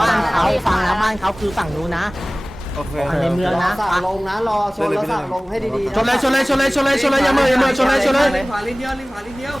บ้านเขาฟังนะบ้านเขาคือฝั่งนู้นนะโอเคในเมืองนะสั่งลงนะรอชนแล้วสั่งลงให้ดีๆชนเลยชนเลยชนเลยชนเลยชนเลยอย่าเมื่ออย่าเมื่อชนเลยชนเลยเล่นขวาลิ้นเดียวเล่นขวาลิ้นเดียว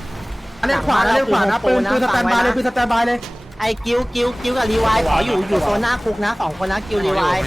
อันนี้ขวานะเล่นขวานะปืนปืนสแตนบายเลยปืนสแตนบายเลย ไอ้กิ้วกิ้วกิ้วกับรีไวายขออยู่อยู่โซนหน้าคุกนะสองคนนะกิ้วรีไวาย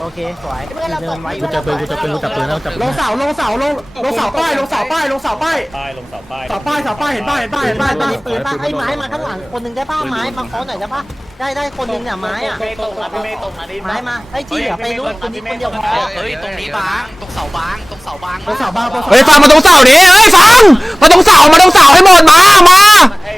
โอเคสวยเดินไว้อยู่กูจับปืนกูจับปืนกูจับปืนแล้วจับลงเสาลงเสาลงลงเสาป้ายลงเสาป้ายลงเสาป้ายป้ายลงเสาป้ายเสาป้ายเสาป้ายเห็นป้ายเห็นป้ายเห็นป้ายปืป้ายนปืนป้าไอ้ไม้มาข้างหลังคนหนึ่งได้ป้าไม้มาขอหน่อยได้ป้าได้ได้คนหนึ่งเนี่ยไม้อะไม่ตรงนะพี่ไม่ตรงนะดิไม้มาไอ้ที่เหลือไปรู้คนนี้คนเดียวพอเฮ้ยตรงนี้บางตรงเสาบางตรงเสาบางลงเสาบ้าลงเสาเฮ้ยฟังมาตรงเสาดิเฮ้ยฟังมาตรงเสามาตรงเสาให้หมดมามา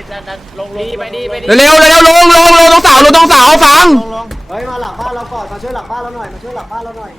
เอ้ยนั่นนั่นลงลงไปดีไปดีเร็วๆเร็วๆลงลงลงตรงเสาลงตรงเสาฟัง เฮ้ยมาหลังบ้านเราก่อนมาช่วยหลังบ้านเราหน่อยมาช่วยหลังบ้านเราหน่อย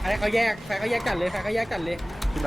ใครเขาแยกใครเขาแยกกันเลยใครเขาแยกกันเลย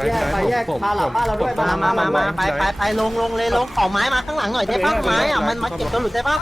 แยกไปแยกมาหลังบ้านเราด้วยมามามามาไปไปไปลงลงเลยลงขอไม้มาข้างหลังหน่อยได้ป้าไม้อะมันมาเก็บตัวหลุดได้ป้า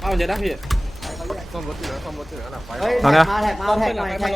เอาเดี๋ยวนะพี่ เฮ้ยแท็กมาแท็กมาแท็กหน่อยแท็ก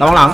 ระวังหลัง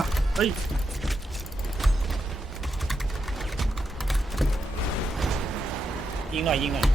ยิงหน่อยยิงหน่อย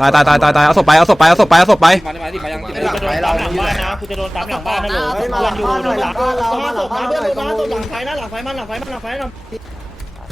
ตายตายตายตายตายเอาศพไปเอาศพไปเอาศพไปเอาศพไปมาดิมาดิมายังติดกูจะโดนตามหลังบ้านนะกูจะโดนตามหลังบ้านนะหนูเฮ้ยมาหลังบ้านหน่อยหลังบ้านเรามาหลังบ้านเราหน่อยตรงนู้นหลังไฟนะหลังไฟมันหลังไฟมันหลังไฟนะ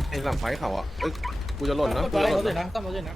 ไอ้หลังไฟเขาอะเอ้ยกูจะหล่นนะต้องรถเลยนะต้องรถเลยนะ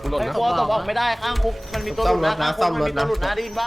กูหล่นนะ ตัวตบออกไม่ได้ข้างคุกมันมีตัวหลุดนะข้างคุกมันมีตัวหลุดนะได้ยินปะ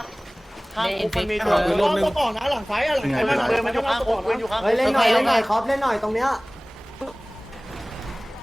ข้างคุกมันมีตัวหลุดต้องออกนะหลังไฟอะหลังไฟมันเดินมันอยู่ข้างคุกมันอยู่ข้างเฮ้ยเล่นหน่อยเล่นหน่อยคอปเล่นหน่อยตรงเนี้ย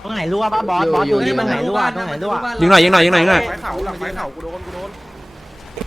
ตรงไหนรั่วป้าบอสบอสดูดิตรงไหนรั่วตรงไหนรั่วยิงหน่อยยิงหน่อยยิงหน่อยยิงหน่อยไฟเขาหลังไฟเขากูโดนกูโดน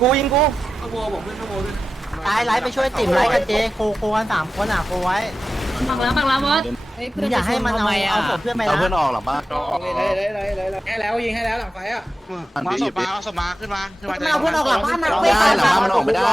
กูยิงกูข้าวโบผมขึ้นข้าวโบด้วยตายไล่ไปช่วยติ่มไล่กับเจโคโคกันสามคนอะโคไว้ บังแล้วบังแล้วบอสอย่าให้มันเอาเอาศพเพื่อนไปนะเพื่อนออกหลังบ้านเลยเลยเลยเลยเลยให้แล้วยิงให้แล้วหลังไฟอะมาศพมาเอาศพมาขึ้นมาขึ้นมามาเอาเพื่อนออกหลังบ้านมาไม่ได้หลังบ้านมันออกไม่ได้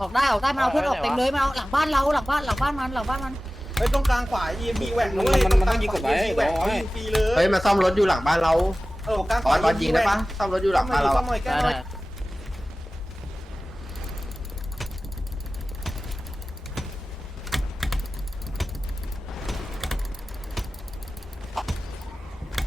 ออกได้ออกได้มาเอาเพื่อนออกเต็มเลยมาเอาหลังบ้านเราหลังบ้านหลังบ้านมันหลังบ้านมันเฮ้ยตรงกลางขวา EMP แหวกมันมันมันต้องยิงกดไว้แหวกเขายิงฟรีเลยเฮ้ยมาซ่อมรถอยู่หลังบ้านเราเออกลางขอตอนยิงได้ปะซ่อมรถอยู่หลังบ้านเรา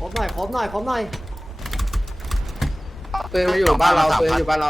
ซ่อมหน่อยแก้หน่อยครบหน่อยครบหน่อยครบหน่อยปืนมาอยู่บ้านเราปืนอยู่บ้านเรา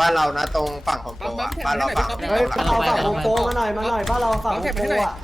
บ้านเรานะ ตรงฝั่งของโปอะบ้านเราฝั่งเฮ้ยเอาฝั่งโกโก้มาหน่อยมาหน่อยบ้านเราฝั่งโกโก้อะ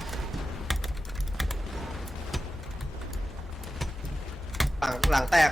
หลังหลังแตก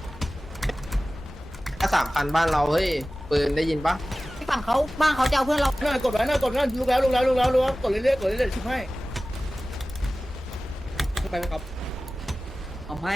ถ้าสามพันบ้านเราเฮ้ยปืนได้ยินปะที่ฝั่งเขาบ้านเขาจะเอาเพื่อนเราหน่อยกดไว้หน่อยกดไว้ลุกแล้วลุกแล้วลุกแล้วลุกแล้วกดเรื่อยๆกดเรื่อยๆชิบให้ไปครับ เอาไม้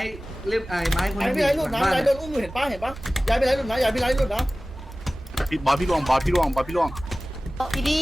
เรียบไอ้ไม้คนไอ้พี่ไรหลุดนะไรโดนอุ้มอยู่เห็นป้าเห็นปะยายพี่ไรหลุดนะยายพี่ไรหลุดนะบอสพี่ล่วงบอสพี่ล่วงบอสพี่ล่วงดีดี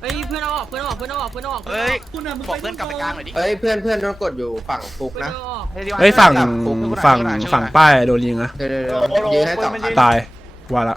เฮ้ยเพื่อนเอาออกเพื่อนเอาออกเพื่อนเอาออกเพื่อนเอาออกเฮ้ยบอกเพื่อนกลับไปกลางหน่อยดิเฮ้ยเพื่อนเพื่อนโดนกดอยู่ฝั่งฟุกนะเฮ้ยฝั่งฝั่งฝั่งป้ายโดนยิงนะเดี๋ยวเดี๋ยวเดี๋ยวยืนให้สองพันตายว่าละ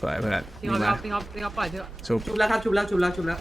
สวยเพื่อนพี่ดีเขามากพี่เขาพี่เขาปล่อยเถอะชุบชุบแล้วครับชุบแล้วชุบแล้วชุบแล้ว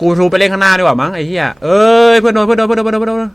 กูทูไปเล่นข้างหน้าดีกว่ามั้งไอ้เหี้ยเอ้ยเพื่อนโดนเพื่อนโดนเพื่อนโดนเพื่อนโดนเพื่อนโดน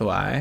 สวย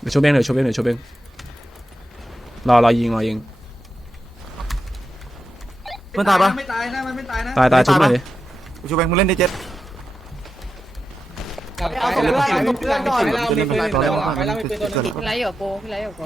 เดี๋ยวชุบเองเดี๋ยวชุบเองเดี๋ยวชุบเองรอรอยิงรอยิงเพื่อนตายปะไม่ตายนะมันไม่ตายนะตายตายชุบหน่อยดิกูชูแบงมึงเล่นได้เจ็ด เอาศพเพื่อนเอาศพเพื่อนหน่อยเรามีปืนหนึ่งตัวไปแล้วมีปืนตัวนึงพี่ไรอยู่โกพี่ไรอยู่โก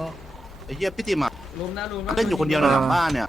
ไอ้เหี้ยพี่ติมอะเล่นอยู่คนเดียวในหลังบ้านเนี่ย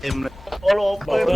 เต็มเลยโอ้โห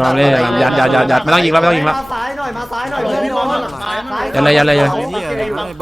รอเล่นยัดยัดยัดยัดไม่ต้องยิงแล้วไม่ต้องยิงแล้วมาซ้ายหน่อยมาซ้ายหน่อยเพื่อนโดนซ้ายยัดเลยยัดเลยยัด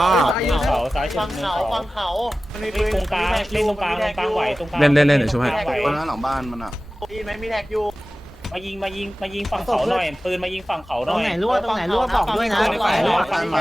บ้าเขาซ้ายเฉียงเขาฟังเขาตรงกลางเล่นตรงกลางตรงกลางไหวตรงกลางเล่นเล่นเล่นเดี๋ยวชุบให้คนนั้นหลังบ้านมันอะมีไหมมีแท็กอยู่ มายิงมายิงมายิงฝั่งเขาหน่อยปืนมายิงฝั่งเขาหตรน่งอยไหนรั่วตรงไหนรั่วบอกด้วยนะ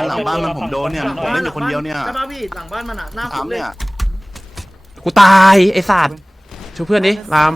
หลังบ้านมันผมโดนเนี่ยผมเล่นอยู่คนเดียวเนี่ยใช่ป่ะพี่หลังบ้านมันอะหน้าถามเนี่ยกูตายไอ้สัตว์ช่วยเพื่อนดิราม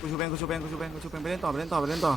กูชูแบงกูชูแบงกูชูแบงกูชูแบงไปเล่นต่อไปเล่นต่อไปเล่นต่อ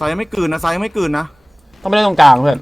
ไซไม่กืนนะไซไม่กืนนะต้องไปเล่นตรงกลางเพื่อน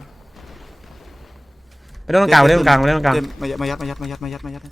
ไปเล่นตรงกลางไปเล่นตรงกลางไปเล่นตรงกลางมายัดมายัดมายัดมายัดมายัดมายัด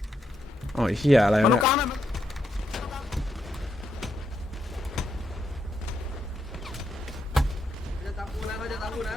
อ๋อไอ้เฮียอะไรมาวะตรเนี่งยกลางมันจะตามกูนะเขาจะตามกูนะ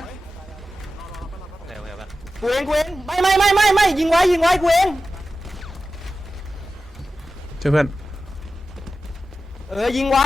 กูเองกูเองไม่ไม่ไม่ไม่ไม่ยิงไว้ยิงไว้กูเองช่วยเพื่อนเออยิงไว้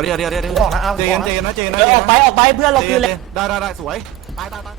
เอาดิเอาดิเอาดิเอาดิเจนเจนนะเจนนะเออออกไปออกไปเพื่อนเราคืนเลยได้ได้ได้สวยตายตายตาย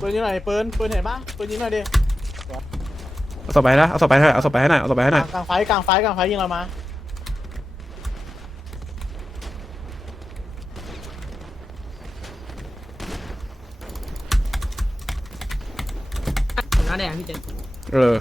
ปืนยิงหน่อยปืนปืนเห็นปะปืนยิงหน่อยดิเอาศพไปนะเอาศพไปให้หน่อยเอาศพไปให้หน่อยเอาศพไปให้หน่อยกลางไฟกลางไฟกลางไฟยิงเรามาาแดงพี่เจนเออ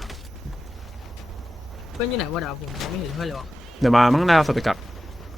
เพื่อนอยู่ไหนวะเดี๋ยวผมไม่เห็นเพื่อนเลยวะเดี๋ยวมามั้งหน้าเอาศพไปกัก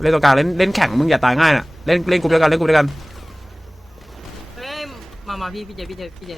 เล่นตรงกลางเล่นเล่นแข่งมึงอย่าตายง่ายน่ะ เล่นเล่นกลุ่มเดียวกันเล่นกลุ่มเดียวกัน เฮ้ยมามาพี่พี่เจพี่เจพี่เจ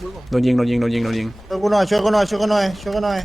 พูดผมโดนยิงโดนยิงโดนยิงโดนยิงช่วยกูหน่อยช่วยกูหน่อยช่วยกูหน่อยช่วยกูหน่อย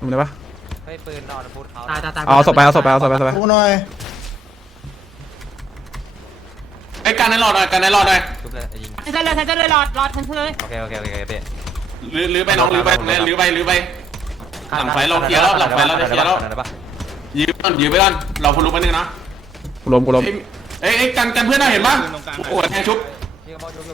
มึงได้ปะตายตายตายเอาศพไปเอาศพไปเอาศพไปเอาศพไปกูหน่อยไอ้การในหลอดหน่อยการในหลอดหน่อยใช้เลยใช้เลยหลอดหลอดทันเลย หรือหรือไปน้องหรือไปหรือไปหรือไป หลังไฟเราเคลียร์แล้วหลังไฟเราจะเคลียร์แล้ว ยืมก่อนยืมไปก่อนเราคนรู้ไปนึงนะกูล้มกูล้มเอ้ยเอ้ยกันกันเพื่อนได้เห็นปะโอ้ยแทงชุบ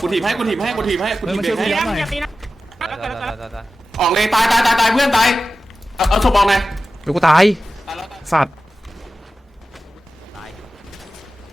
กูถีบให้กูถีบให้กูถีบให้กูถีบให้อย่าอย่าตีนะออกเลยตายตายตายตายเพื่อนตายเอาเอาศพออกหน่อยเดี๋ยวกูตายตายแล้วตายสัตว์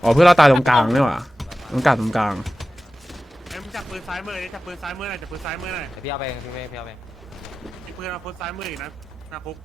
อ๋อเพื่อนเราตายตรงกลางนี่หว่าตรงกลางตรงกลาง เอ็มจับปืนซ้ายมือดิจับปืนซ้ายมือหน่อยจับปืนซ้ายมือหน่อยพี่เอาไปพี่เอาไปพี่เอาไปมีปืนเอาปืนซ้ายมืออีกนะหน้าคุก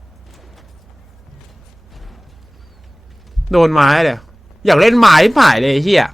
โดนไม้เลยอยากเล่นไม้ผายเลยไอ้เฮีย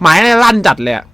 ไม้เนี่ยลั่นจัดเลยอะ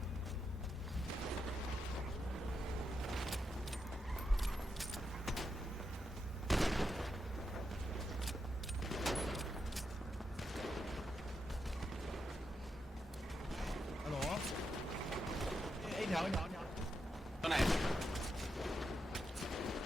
ตัวไหน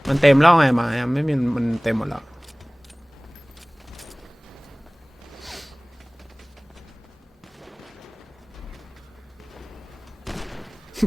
มัน เต็มแล้วไงม้อะไม่มีมันเต็มหมดแล้ว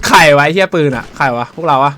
ใครไอ้เฮียปืนอะใครวะพวกเราวะ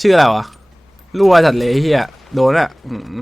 ชื่ออะไรวะรั่วจัดเลยเฮียโดนอะอืม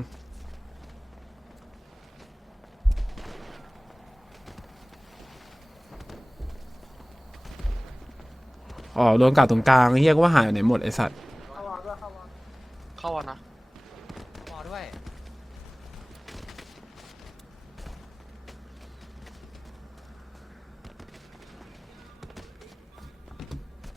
อ๋อโดนกัดตรงกลางเฮียก็ว่าหายไปไหนหมดไอสัตว์ เข้าวันนะรอด้วย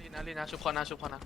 ลีนะลีนะชุบคนนะชุบคนนะ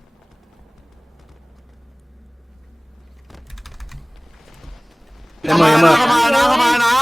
เสมอเสมอเข้ามานะเข้ามานะ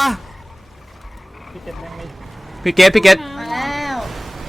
พี่เกตพี่เกตมาแล้ว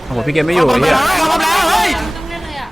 โอ้โหพี่เกตไม่อยู่ไอ้เฮียเข้ามาแล้วเฮ้ยต้องเล่นเลยอะ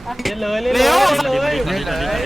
เร็ว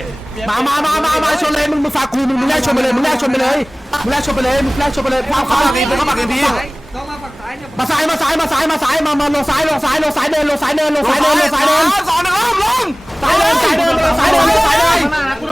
มามามามามาชนเลยมึงมึงฝากกูมึงมึงแรกชนไปเลยมึงแรกชนไปเลยมึงแรกชนไปเลยมึงแรกชนไปเลยเข้าเข้าปากเองเข้าปากเองพี่น้องมาฝั่งซ้ายเนี่ยมาซ้ายมาซ้ายมาซ้ายมาซ้ายมามาลงซ้ายลงซ้ายลงซ้ายเดินลงซ้ายเดินลงซ้ายเดินลงซ้ายเดินสองหนึ่งลงลงซ้ายเดินซ้ายเดินลงซ้ายเดินลงซ้ายเดิน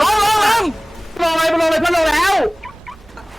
ลงลงลงลงเลยลงเลยเพื่อนลงแล้ว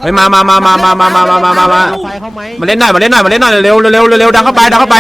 เฮ้ยมามามามามามามามามามามาไฟเข้าไหมมาเล่นหน่อยมาเล่นหน่อยมาเล่นหน่อยเร็วเร็วเร็วเร็วดังเข้าไปดังเข้าไป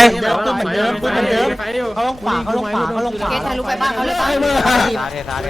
เดิมเหมือนเดิมเหมือนเดิมเขาลงขวาเขาลงขวาเขาลงขวาเกตทะลุไปบ้านเขาเลยซ้ายมือตาเทตาเท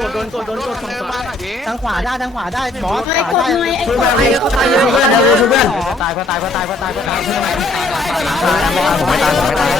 กดโดนกดโดนกดทางขวาได้ทางขวาได้บอสไอ้กดหน่อยไอ้กดไอ้กดไอ้เพื่อนเพื่อนตายเพื่อตายเพื่อตายเพื่อตายเพื่อตายเพื่อผมไม่ตายผมไม่ตาย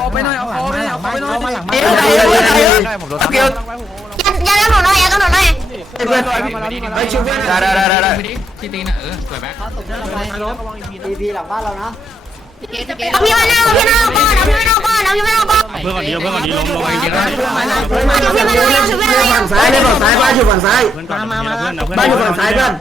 เอาไปหน่อยเอาเขาไปหน่อยเอาเขาไปหน่อยมาหลังมาผมโดนตามอย่าแล้วหนูหน่อยอย่าแล้วหนูหน่อยเพื่อนไปชิวเพื่อนได้ได้ได้ได้ที่ตีนะเออสวยไหมพีพีหลังบ้านเรานะ เอาพี่มาหน้าเอาพี่มาหน้าบ้านเอาพี่มาหน้าบ้านเอาพี่มาหน้าบ้านเพื่อนก่อนดีเพื่อนก่อนดีลงลงจริงๆนะเอาพี่มาหน้าเอาพี่มาหน้าฝั่งซ้ายเลยฝั่งซ้ายบ้านอยู่ฝั่งซ้ายเพื่อนก่อนมามาบ้านอยู่ฝั่งซ้ายเพื่อน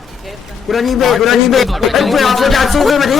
กูโดนยิงเบรกกูโดนยิงเบรกเฮ้ยกูเอาโซดาสู้ขึ้นมาดิ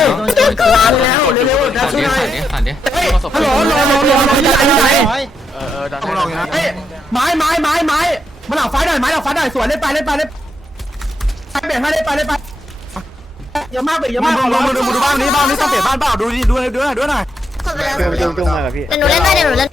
มาแล้วเร็วๆดันสู้หน่อยเฮ้ยฮัลโหลรอรอรอรอที่ไหนที่ไหนเออเออดันต้องลองนะเฮ้ยไม้ไม้ไม้ไม้มาหลังไฟหน่อยไม้หลังไฟหน่อยสวนเล่นไปเล่นไปเล่นไปเบรกให้เล่นไปเล่นไป เยอะมากเบรกเยอะมากลองดูดูบ้านนี้บ้านนี้ต้องเปลี่ยนบ้านเปล่าดูดิดูดูหน่อยดูหน่อยขอดไปแล้วแต่หนูเล่นได้เดี๋ยวหนูเล่น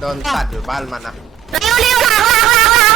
โดนตัดอยู่บ้านมันนะเร็วเร็วหลังหลังหลังหลัง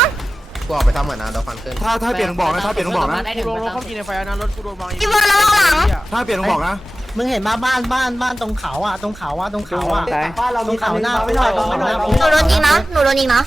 กูออกไปทำเหมือนนะโดนฟันขึ้นถ้าถ้าเปลี่ยนบอกนะถ้าเปลี่ยนบอกนะกูโดนรถเข้ากินในไฟนะรถกูโดนมองพี่บอลระวังหลังถ้าเปลี่ยนบอกนะมึงเห็นมาบ้านบ้านบ้านตรงเขาอะตรงเขาอะตรงเขาอะบ้านเราตรงเขาหน้าไม่ได้ตรงหน้าหนูโดนยิงนะหนูโดนยิงนะ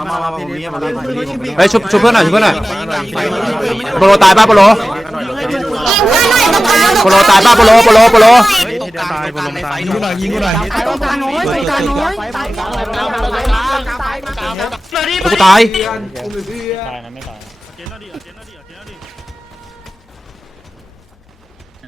มามามาผมมีมาเลยเฮ้ยชุบชุบเพื่อนหน่อยชุบเพื่อนหน่อยโปโลตายป่ะโปโลยิงเพื่อนหน่อยตรงกลาง โปโลตายป้าโปโลโปโลโปโลกูตาย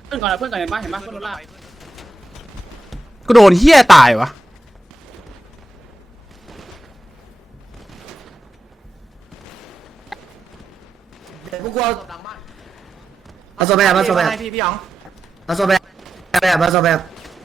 เพื่อยนก่อนเพื่อนก่อลตายนปะเห็นปะเพื่อนโดนลากกูาดนเฮี้ยตายวะพวกกู เอาโซแบบมาโซแบบพี่พี่อ๋องเอาโซแบบแบบมาโซแบบ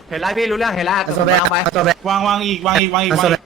เห็นไรพี่รู้เรื่องเห็นแล้วเอาโซแบบเอาโซแบบวางวางอีกวางอีกวางอีกเอาวางโซอีแบกบ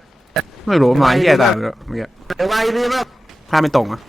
ไม่รู้ไม้เฮียตายไปแล้วเมื่อกี้เดี๋ยววายพีมาภาพไม่ตรงอะ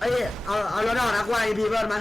ไอ้เอาเอารถออกนะวายพีมามา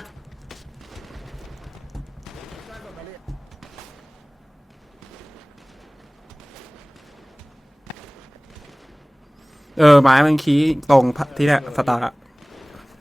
เออไม้มันขี้ตรงที่เนี่ยสตาร์ทอะ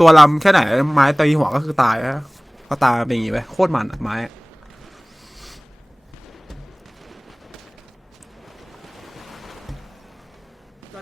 ตัวลำแค่ไหนไม้ตีหัวก็คือตายแล้วก็ตายเป็นอย่างงี้ไปโคตรมันอะไม้อะ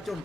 จุ่ม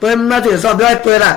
ปืนมาถือศพด้วยปืนอะ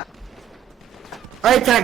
ไอ้แท็ก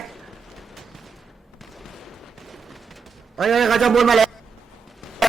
ไอ้เขาจะบุญมาเลย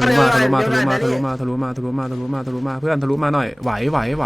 ทะลุมาทะลุมาทะลุมาทะลุมาทะลุมาทะลุมาทะลุมาทะลุมาเพื่อนทะลุมาหน่อยไหวไหวไหว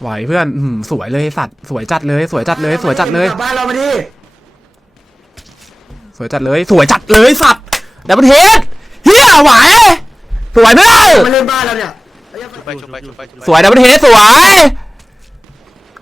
ไหวเพื่อนอืมสวยเลยสัตว์สวยจัดเลยสวยจัดเลยสวยจัดเลยบ้านเรามาดิสวยจัดเลย สวยจัดเลยสัตว์ดับเบิลเฮดเฮียไหวสวยไหมเล่ามาเล่นบ้านเราเนี่ยไปชุบไปชุบไปชุบสวยดับเบิลเฮดสวย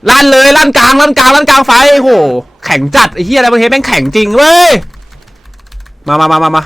ลั่นเลยลั่นกลางลั่นกลางลั่นกลางไฟโอ้โหแข็งจัดไอ้เฮียดับเบิลเฮดแม่งแข็งจริงเว้ยมามามามามา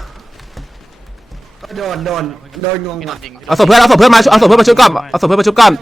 โดนโดนโดนงวงพี่นว่ะนท์ยิงเอาศพเพื่อนเอาศพเพื่อนมาเอาศพเพื่อนมาชุบก่อนเอาศพเพื่อนมาชุบก่อน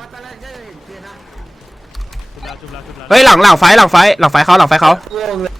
เฮ้ยหลังหลังไฟหลังไฟหลังไฟเขาหลังไฟเขางงเลย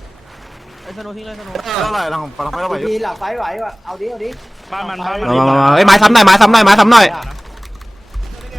ไอ้สโนทิ้งเลยสโนเท่าไหร่ลังผมลังไปเท่าไหร่มีหลับไฟไหวว่ะเอาดิเอาดิบ้านมันบ้านมามามาเฮ้ยไม้ซ้ำหน่อยไม้ซ้ำหน่อยไม้ซ้ำหน่อย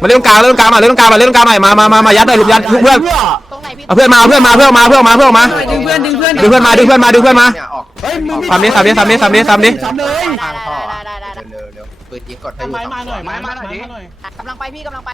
มาเล่นตรงกลางเล่นตรงกลางหน่อยเล่นตรงกลางหน่อยเล่นตรงกลางหน่อยมามามามายัดหน่อยลุมยัดเพื่อนตรงไหนพี่เอาเพื่อนมาเอาเพื่อนมาเพื่อนมาเพื่อนมาเพื่อนมาดึงเพื่อนดึงเพื่อนดึงเพื่อนมาดึงเพื่อนมาดึงเพื่อนมาเนี่ยออกเฮ้ยมึงสามนี้สามนี้สามนี้สามนี้สามนี้สามเลยทางท่อได้ได้ได้เร็วเร็วปืนยิงกดให้อยู่ไม้สองมาหน่อยตัวไม้มาหน่อยไม้มาหน่อยกำลังไปพี่กำลังไป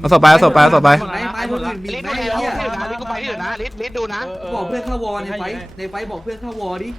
เอาศพไปเอาศพไปเอาศพไป ไม้ไม้คนอื่นมีลิสไหมดูไอ้นะเหี้ยลิสก็ไปที่อื่นนะลิสลิสดูนะบอกเพื่อนเข้าวอในไฟในไฟบอกเพื่อนเข้าวอดิ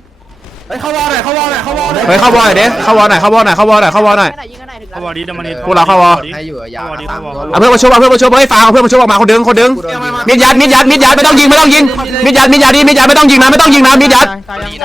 เฮ้ยเข้าวอลหน่อยเข้าวอลหน่อยเข้าวอลหน่อยเฮ้ยเข้าวอลหน่อยเด้เข้าวอลหน่อยเข้าวอลหน่อยเข้าวอลหน่อยเข้าวอลหน่อยไหนยิงกันไหนถึงแล้ว วอดีดมันพวกเราเข้าวอ ให้อยู่ยาวนะสามตัวเอาเพื่อนมาชุบเอาเพื่อนมาชุบเฮ้ยฟังเอาเพื่อนมาชุบออกมาคนดึงคนดึงกูโดนยิงมิดยัดมิดยัดมิดยัดไม่ต้องยิงไม่ต้องยิงมิดยัดมิดยัดดิมิดยัดไม่ต้องยิงนะไม่ต้องยิงนะมิดยัด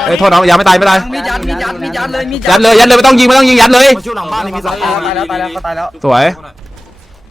เฮ้ยโทษน้องยังไม่ตายไม่ตายมียัดมียัดมียัดเลยมียัดเลยยัดเลยไม่ต้องยิงไม่ต้องยิงยัดเลย มาช่วยหลังบ้านนี่มีสองคนตายแล้วตายแล้วก็ตายแล้วสวย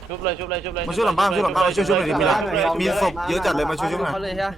ชุบเลยชุบเลยชุบเลยมาช่วยหลังบ้านช่วยหลังบ้านมาช่วยช่วยหน่อยดิมีหลังมีศพเยอะจัดเลยมาช่วยช่วยหน่อยเขาเลยใช่ไหม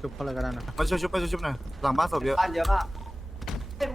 จุบเขาเลยก็ได้นะมาช่วยช่วยมาช่วยช่วยหน่อยหลังบ้านศพเยอะบ้านเยอะมาก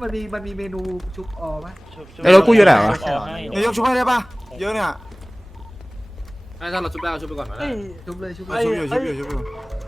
มันมีมันมีเมนูชุบออไหมไอ้รถกูอยู่ไหนวะนายกช่วยให้ได้ป่ะเยอะเนี่ยถ้าเราชุบได้เราชุบไปก่อนนะชุบเลยชุบเลยช่วยอยู่ช่วยอยู่ช่วยอยู่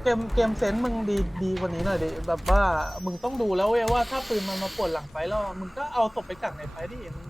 เกมเกมเซนส์มึงดีดีกว่านี้หน่อยดิแบบว่ามึงต้องดูแล้วเว้ยว่าถ้าปืนมันมาปวดหลังไฟแล้วอะมึงก็เอาศพไปกักในไฟดิมึง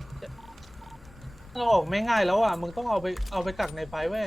เทาออกไม่ง่ายแล้วอะ มึงต้องเอาไปเอาไปกักในไฟเว้ย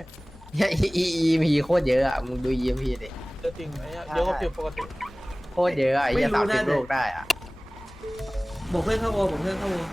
เยอีอีพีโคตรเยอะอะมึงดูอีพีดิเยอะจริงไอ้เหี้เยอะกว่าเปรียบปกติ โคตรเยอะอะไยไม่รู้สามสิด้ลกได้อะบอกเพื่อนเข้าวอบอกเพื่อนเข้าวอ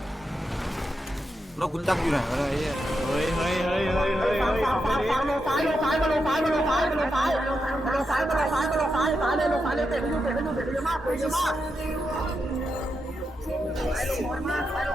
แล้วคุณตั้งอยู่ไหนวะเนี่ยไอ้เหี้ยเฮ้ยเฮ้ยเฮ้ยเฮ้ยเฮ้ยเฮ้ยเอาไปดิ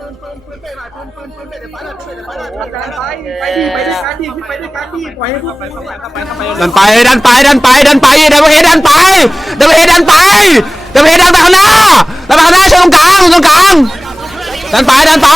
ปืนปืนปืนปืนเตะหน่อยปืนปืนปืนเตะไปหน่อยปืนเตะไปหน่อยปืนเตะไปหน่อยไปดิไปด้วยกันดิไปด้วยกันดิปล่อยให้พวกไปเข้าไปเข้าไปเข้าไปดันไปดันไปดันไปดันไปดันไปดันไปดันไปดันไปดันไปดันไปข้างหน้าดันไปข้างหน้าชนตรงกลางตรงกลางดันไปดันไป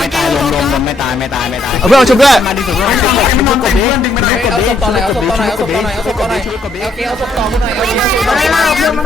ไม่ตายลมลมลมไม่ตายไม่ตายไม่ตายเอาเพื่อนมาชุบด้วยมาดิสุดว่าดึงมันกดดิดึงมันกดดิตอนไหนเอาศพตอนไหนเอาศพตอนไหนเอาศพตอนไหนโอเคเอาศพต่อกูหน่อยโอเค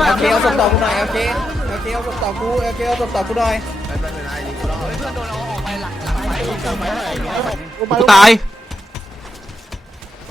โอเคเอาศพต่อกูหน่อยโอเคโอ เคเอาศพต่อกูโอเคเอาศพต่อกูหน่อยกูตาย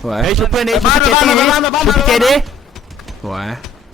สวยเฮ้ยชุบเพื่อนดิชุบพี่เจดิชุบพี่เจดิสวย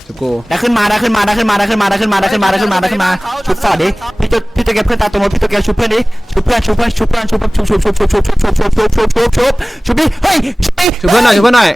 ชุบกูได้ขึ้นมาได้ขึ้นมาได้ขึ้นมาได้ขึ้นมาได้ขึ้นมาได้ขึ้นมาได้ขึ้นมาได้ขึ้นมาชุบฟอร์ดดิพี่จะพี่จะเก็บเพื่อนตามตัวมดพี่จะเก็บชุบเพื่อนดิชุบเพื่อนชุบเพื่อนชุบเพื่อนชุบชุบชุบชุบชุบชุบชุบชุบชุบชุบชุบชุบชุบชุบดิเฮ้ยชุบดิชุบเพื่อนหน่อยชุบเพื่อนหน่อย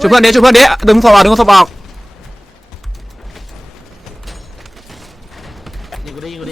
ชุบเพื่อนดิชุบเพื่อนดิดึงศพออกดึงศพออก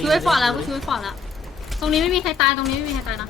ช่วยฟอร์ดแล้วกูช่วยฟอร์ดแล้ว ตรงนี้ไม่มีใครตายตรงนี้ไม่มีใครตายนะ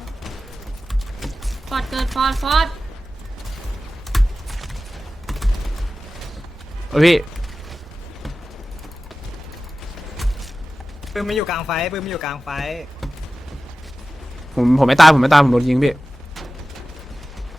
ฟอร์ดเกิดฟอร์ดฟอร์ดเอ้ยพี่ปืนมันอยู่กลางไฟปืนมันอยู่กลางไฟผมผมไม่ตายผมไม่ตายผมโดนยิงพี่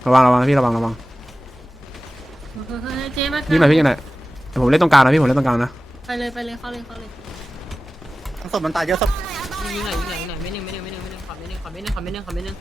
ระวังระวังนะพี่ระวังระวังเฮ้ยเฮ้ยเจ๊มายิงหน่อยพี่ยิงหน่อยแต่ผมเล่นตรงกลางนะพี่ผมเล่นตรงกลางนะ ไปเลยไปเลยเข้าเลยเข้าเลย ศพมันตายเยอะศพยิงหน่อยยิงหน่อยยิงหน่อยไม่หนึ่งไม่หนึ่งไม่หนึ่งไม่หนึ่งขอไม่หนึ่งขอไม่หนึ่งขอไม่หนึ่งขอไม่หนึ่ง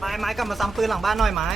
ไม้ไม้กลับมาซ้ำปืนหลังบ้านหน่อยไม้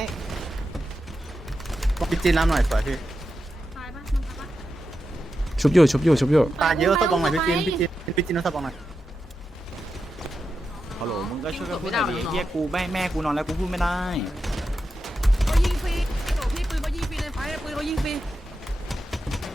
พี่จีนน้ำหน่อยสวยพี่ตายปะมันตายปะชุบอยู่ชุบอยู่ชุบอยู่ตายเยอะศพบองหน่อยพี่จีนพี่จีนพี่จีนน้ำศพบองหน่อยฮัลโหลมึงก็ช่วยกันพูดหน่อยดิเฮียกูแม่แม่กูนอนแล้วกูพูดไม่ได้ยิงฟรีพี่ปืนเขายิงฟรีเลยไฟปืนเขายิงฟรี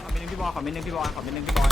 ขอไม่หนึ่งพี่บอยขอไม่หนึ่งพี่บอยขอไม่หนึ่งพี่บอย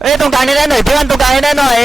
เอ้ยตรงกลางนี่ได้หน่อยเพื่อนตรงกลางนี่ได้หน่อย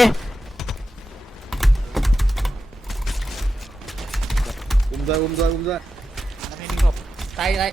อุ้มด้วยอุ้มด้วยอุ้มด้วยตายตาย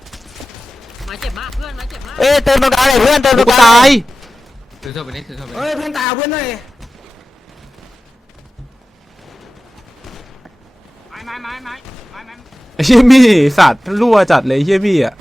ไม้เจ็บมากเพื่อนไม้เจ็บมากเอ้ยเติมตรงกลางหน่อยเพื่อนเติมตรงกูกลางตายถือโทษไปนี่ถือโทษไปเฮ้ยเพื่อนตายเอาเพื่อนหน่อยไม้ไม้ไม้ไม้ไม้ไม้ไอ้เฮียมี่สัตว์รั่วจัดเลยเฮียมี่อะ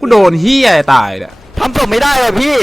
กูโดนเฮียตายเนี่ยทำศพไม่ได้เลยพี่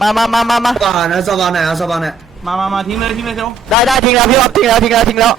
มามามามามาก่อนนะศพบองหน่อยเอาศพบองหน่อยมามามาทิ้งเลยทิ้งเลยเจ้าได้ได้ทิ้งแล้วพี่อ๊อฟทิ้งแล้วทิ้งแล้วทิ้งแล้ว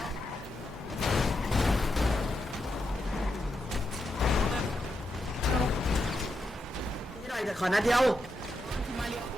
ขอนัดเดียว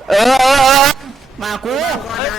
เออเออเออมากู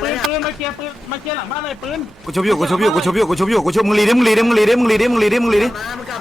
ปืนปืนมาเกียร์ปืนมาเกียร์หลังบ้านเลยปืนกูชุบอยู่กูชุบอยู่กูชุบอยู่กูชุบอยู่กูชุบมึงรีดิมึงรีดิมึงรีดิมึงรีดิมึงรีดิมึงรีดิ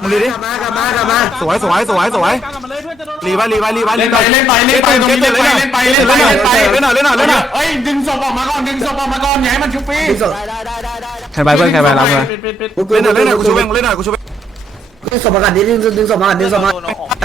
มึงรีดิกลับมากลับมากลับมาสวยสวยสวยสวยก ลับมาเลยเพื่อนจะโดนรีไว้รีไว้รีไว้เล่นไปเล่นไปเล่นไปตรงนี้เล่นไปเล่นไปเล่นไปเล่นไปเล่นหน่อยเล่นหน่อยเล่นหน่อยเอ้ยดึงศพออกมาก่อนดึงศพออกมาก่อนอย่าให้มันชุบปีดึงศพได้ได้ได้ได้ได้ใครไปเพื่อนใครไปรับเลยปิดปิดปิดกูเล่นหน่อยเล่นหน่อยกูชุบดึเองเล่นหน่อยกูชุบเองงศพมาก่อนดิดึงดึงศพมาก่อนดึงศพมา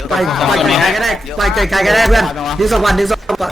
ไปไปไกลก็ได้ไปไกลก็ได้เพื่อนดึงศพก่อนดึงศพก่อน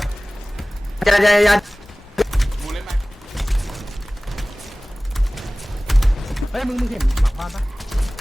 อย่าอย่าอย่า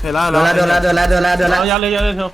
เห็นแล้วเดินแล้วเดินแล้วเดินแล้วเดินแล้วเดินแล้วเอายัดเลยยัดเลยเถอะ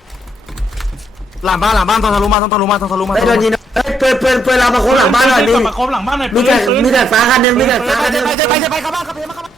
หลังบ้านหลังบ้านต้องทะลุมาต้องทะลุมาต้องทะลุมาไอ้โดนยิงเฮ้ยเปิดเปิดเปิดเรามาโค้งหลังบ้านหน่อยมีกลับมาครบหลังบ้านหน่อยปืมีนแต่ปืนมีแต่ฟ้าคันนึงมีแต่ฟ้าไปคันนึงไปไปไปเข้าบ้านเข้าไปเข้าบ้าน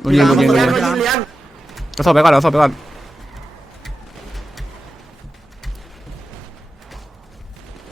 โดนยิงโดนยิงโดนยิงยิงเลี้ยงกระสอบไปก่อนกระสอบไปก่อน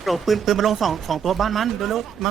โดดปืนปืนมาลงสองสองตัวบ้านมันเร็วๆมา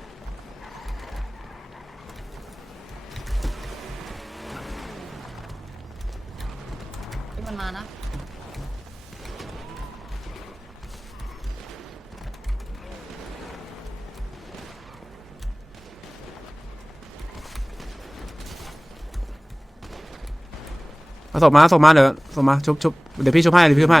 สอบมาสอบมาเดี๋ยวสอบมาชุบชุบเดี๋ยวพี่ชุบให้เดี๋ยวพี่ชุบให้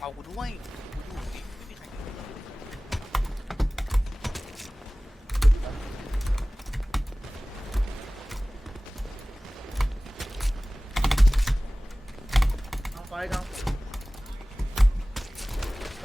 เอากูด้วย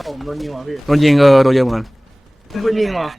ผมโดนยิงว่ะพี่โดนยิงเออโดนยิงเหมือนกันปืนยิงว่ะ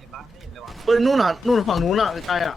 ปืนนู่นอะนู่นฝั่งนู้นอะไกลๆอะ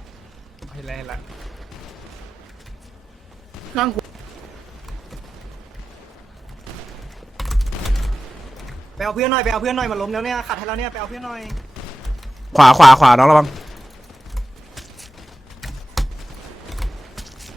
เห็นแล้วเห็นแล้ว ข้างกู ไป เอาเพื่อนหน่อยไปเอาเพื่อนหน่อยมันล้มแล้วเนี่ยขัดให้แล้วเนี่ยไปเอาเพื่อนหน่อยขวาขวาขวาน้องระวัง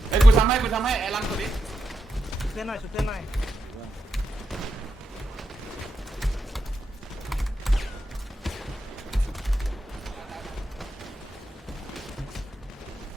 เอ้ยกูทำให้กูทำให้ไอ้รันตัวนี้เพื่อนหน่อยชุบเพื่อนหน่อย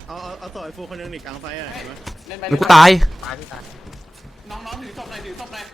เอาเอาเอาต่อยฟูคนนึงหนีกลางไฟอะเล่นไปแล้วกูตายน้องๆถือศพหน่อยถือศพหน่อย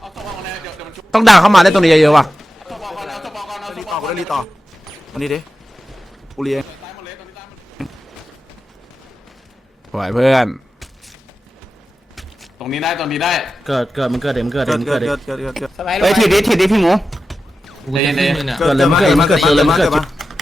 เอาเอาศพออกมาเลยเดี๋ยวเดี๋ยวมันชุบต้องด่าเข้ามาเล่นตรงนี้เยอะๆว่ะเอาศพออกก่อนเอาศพออกก่อนเอาศรีพอต่ออกกูก่อนได้รีต่ออันนี้ดิกูเลี้ยงตายหมดเลยตอนนี้ตายหมดไหวเพื่อนตรรงนี้ได้ตรงนี้ได้เกิดเกิดมันเกิดเดี๋ยวมันเกิดเดี๋ยวมันเกิดเดี๋ยวสบายเฮ้ยถีบดิถีบดิพี่หมู ใจเย็นเลยเกิดเลยมันเกิดมันเกิดชิวเลยมันเกิด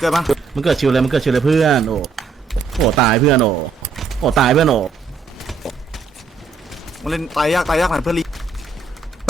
เกิดมามันเกิดชิวเลยมันเกิดชิวเลยเพื่อนโอ้โหตายเพื่อนโอ้โหตายเพื่อนโอ้มันเล่นตายยากตายยากหน่อยเพื่อนรี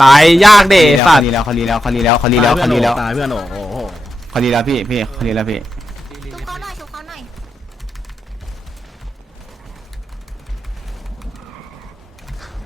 ตายยากเดสัตว์ลีแล้วเขาลีแล้วเขาลีแล้วเขาลีแล้วเขาลีแล้วตายเพื่อนโอ้โหเขาลีแล้วพี่พี่เขาลีแล้วพี่ชุบเขาหน่อยชุบเขาหน่อย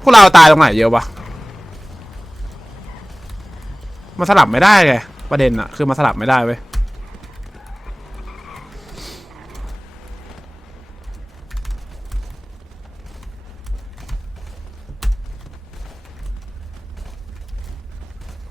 พวกเราตายตรงไหนเยอะวะมันสลับไม่ได้ไงประเด็นอะคือมันสลับไม่ได้เว้ย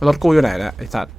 รถกูอยู่ไหนนะไอสัตว์